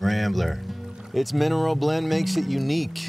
Rambler. Its mineral blend makes it unique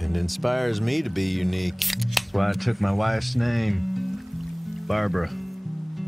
and inspires me to be unique. That's why I took my wife's name, Barbara.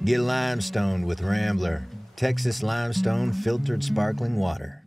Get limestoned with Rambler. Texas limestone filtered sparkling water.